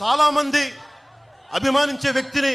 చాలా మంది అభిమానించే వ్యక్తిని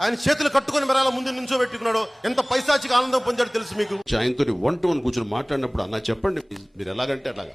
ఆయన చేతులు కట్టుకొని మెరాల ముందు నించోబెట్టుకున్నాడు ఎంత పైశాచిక ఆనందం పొందాడో తెలుసు మీకు. ఆయనతో వన్ టు వన్ కూర్చొని మాట్లాడినప్పుడు అన్న చెప్పండి మీరు ఎలాగంటే అలాగా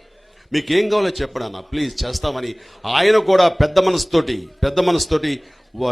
మీకు ఏం కావాలో చెప్పండి అన్న ప్లీజ్ చేస్తామని ఆయన కూడా పెద్ద మనసుతోటి పెద్ద మనసుతోటి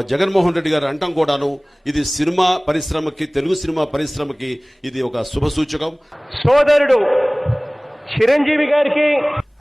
జగన్మోహన్ రెడ్డి గారు అంటాం కూడాను ఇది సినిమా పరిశ్రమకి తెలుగు సినిమా పరిశ్రమకి ఇది ఒక శుభ సూచకం. సోదరుడు చిరంజీవి గారికి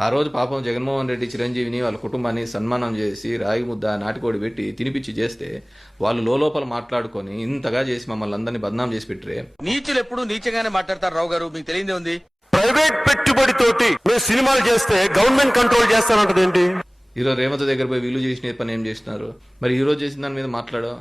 ఆ రోజు పాపం జగన్మోహన్ రెడ్డి చిరంజీవిని వాళ్ళ కుటుంబాన్ని సన్మానం చేసి రాగి ముద్ద నాటికోడి పెట్టి తినిపించి చేస్తే వాళ్ళు లోపల మాట్లాడుకొని ఇంతగా చేసి మమ్మల్ని అందరినీ బదనాం చేసి పెట్టరే. నీచులు ఎప్పుడు నీచగానే మాట్లాడతారు రావు గారు మీకు తెలియదే ఉంది. ప్రైవేట్ పెట్టుబడితోటి మేము సినిమాలు చేస్తే గవర్నమెంట్ కంట్రోల్ చేస్తానంటది ఏంటి? ఈరోజు రేవంత్ దగ్గర పోయి వీళ్ళు చేసిన పని ఏం చేసినారు మరి ఈ రోజు చేసిన దాని మీద మాట్లాడో?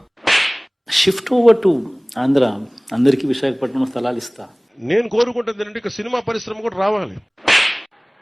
షిఫ్ట్ ఓవర్ టు ఆంధ్ర అందరికీ విశాఖపట్నం స్థలాలు ఇస్తా. నేను కోరుకుంటుంది ఏంటంటే ఇక సినిమా పరిశ్రమ కూడా రావాలి.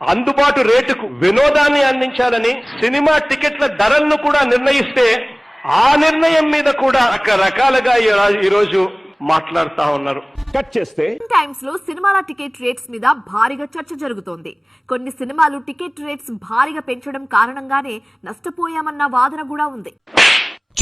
అందుబాటు రేటుకు వినోదాన్ని అందించాలని సినిమా టికెట్ల ధరలను కూడా నిర్ణయిస్తే ఆ నిర్ణయం మీద కూడా రకరకాలుగా ఈ- ఈరోజు మాట్లాడుతా ఉన్నారు. కట్ చేస్తే టైమ్స్లో సినిమాల టికెట్ రేట్స్ మీద భారీగా చర్చ జరుగుతోంది. కొన్ని సినిమాలు టికెట్ రేట్స్ భారీగా పెంచడం కారణంగానే నష్టపోయామన్న వాదన కూడా ఉంది.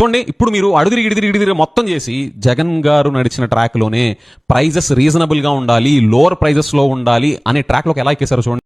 చూడండి ఇప్పుడు మీరు అడుగురి ఇడిదిరి ఇడిదిరి మొత్తం చేసి జగన్ గారు నడిచిన ట్రాక్లోనే ప్రైజెస్ రీజనబుల్గా ఉండాలి లోవర్ ప్రైజెస్లో ఉండాలి అనే ట్రాక్లోకి ఎలా ఎక్కేశారు చూడండి.